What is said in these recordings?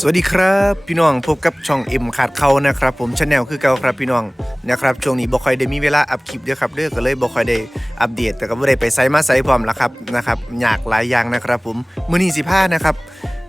สวัสดีครับพี่น้องพบกับช่องเอ็มขาดเขานะครับผมชาแนลคือเก่าครับพี่น้องนะครับช่วงนี้บ่ค่อยได้มีเวลาอัพคลิปด้อครับเด้อก็เลยบ่ค่อยได้อัปเดตแต่ก็บ่ได้ไปไซมาไซพร้อมแล้วครับนะครับอยากหลายอย่างนะครับผมมื้อนี้สิพานะครับ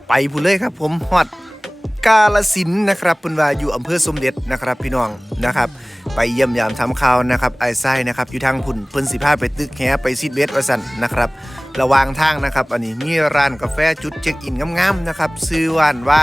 ไปพุ่นเลยครับผมฮอดกาลสินนะครับพิ่นว่าอยู่อำเภอสมเด็จนะครับพี่น้องนะครับไปเยี่ยมยามทำข่าวนะครับไอ้ไส้นะครับอยู่ทางพุ่นเพิ่นสิพาไปตึกแฮไปซิดเวสว่าซั่นนะครับระหว่างทางนะครับ อันนี้มีร้านกาแฟจุดเช็คอินงามๆนะครับชื่อว่านว่า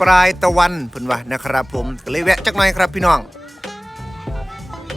ปลายตะวันเพิ่นว่านะครับผมก็เลยแวะจักหน่อยครับพี่น้อง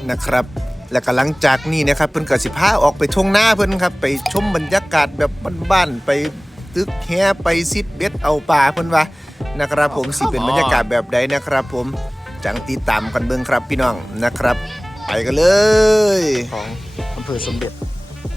นะครับ แล้วก็หลังจากนี้นะครับเพิ่นก็สิพาออกไปทุ่งนาเพิ่นครับ ไปชมบรรยากาศแบบบ้านๆไปตึกแฮไปซิดเบ็ดเอาปลาเพิ่นว่านะครับผมสิเป็นบรรยากาศแบบใดนะครับ ผมจังติดตามกันเบิ่งครับพี่น้องนะครับ ไปกันเลยของอำเภอสมเด็จ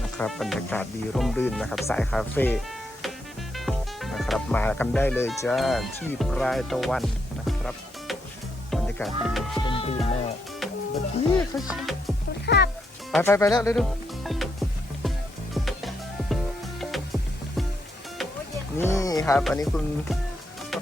นะครับบรรยากาศดีร่มรื่นนะครับ สายคาเฟ่ นะครับ มากันได้เลยจ้าที่ปลายตะวันนะครับบรรยากาศดีร่มรื่มากสวัสดีครับครับไปไปไปแล้วเร็วดูนี่ครับ อันนี้คุณ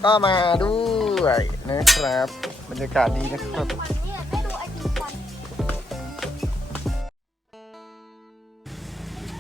ก็มาด้วยนะครับ บรรยากาศดีนะครับ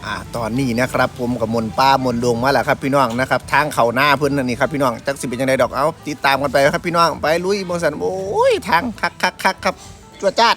อ่าตอนนี้นะครับผมกับมนป้ามนดวงมาแล้วครับพี่น้องนะครับทางเขาหน้าเพิ่นนั่นนี่ครับพี่น้องจักสิเป็นยังไงดอกเอาติดตามกันไปครับพี่น้องไปลุยมองสันโอ้ยทางคักคักคักครับจวดจ้าด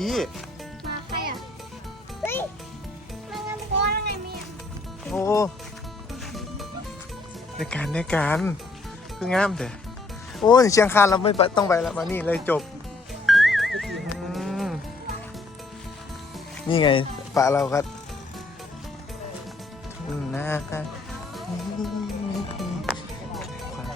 จีมาใครอะเฮ้ยมันกันพอแล้วไงเมียโอ้ในการในการคืองามเถอะโอ้ยเชียงคานเราไม่ไปต้องไปแล้วมานี่เลยจบอืมนี่ไงปะเราครับทุ่งนา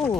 โอ้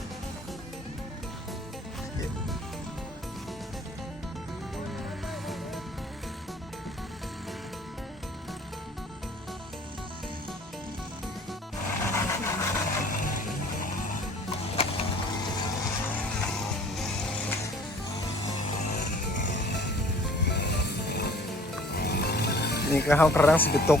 นี่ก็เขากำลังสิไปตก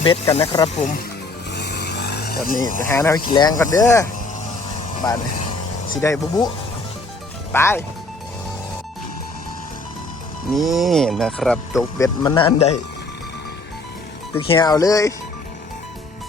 เบ็ดกันนะครับผม ตอนนี้หาแนวกินแรงก่อนเด้อบานนี้สิได้บุบุไปนี่นะครับตกเบ็ดมานานได้ตึกแหวเลย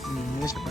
อืมนี่ใช่ไหม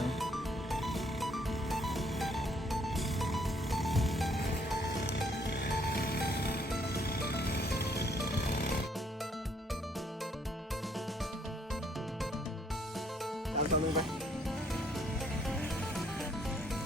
เอาตรงนี้ไป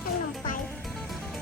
ให้ลงไป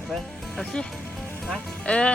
ไปโอเคเออ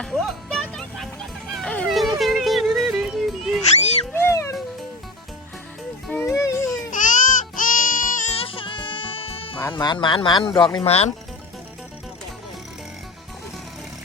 หมานหมานหมานหมานดอกนี่หมาน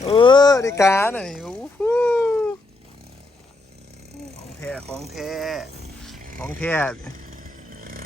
เออได้การอะนี่อ้โหของแท้ของแท้ของแท้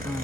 อืม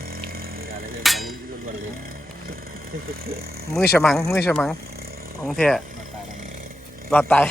มือฉมัง มือฉมัง ของแท้รอดตาย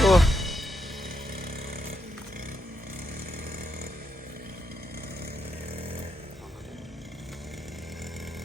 โอ้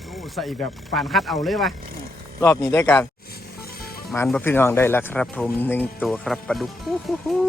โอ้ใส่แบบปานคัดเอาเลยวะรอบนี้ได้กันมันบ่พี่น้องได้แล้วครับ ผมหนึ่งตัวครับปลาดุกฮู้ฮู้ฮู้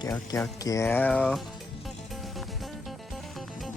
แก้วแก้วแก้ว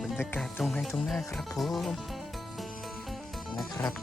บรรยากาศตรงไหนตรงหน้าครับผมนะครับ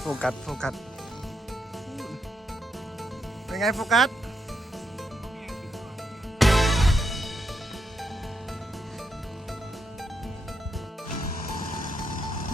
โฟกัส โฟกัส เป็นไงโฟกัส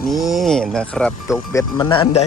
นี่นะครับตกเบ็ดมานานได้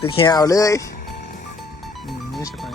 ตึกแหวเลย นี้ใช่ไหม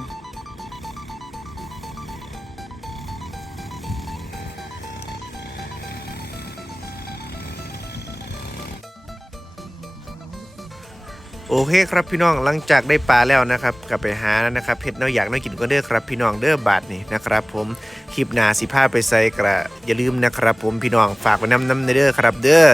โอเคครับพี่น้องหลังจากได้ปลาแล้วนะครับกลับไปหาแล้วนะครับเพชรน้อยอยากน้อกินก็เด้อครับ พี่น้องเด้อบาทนี่นะครับ ผมคลิปหนาสีผ้าไปใส่กระอย่าลืมนะครับ ผมพี่น้องฝากไว้น้ำน้ำเด้อครับ เด้อ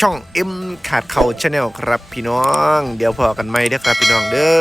ช่องเอ็มขาดเข่าชาแนลครับพี่น้อง เดี๋ยวพอกันไหมเด้อครับพี่น้องเด้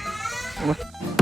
อ 我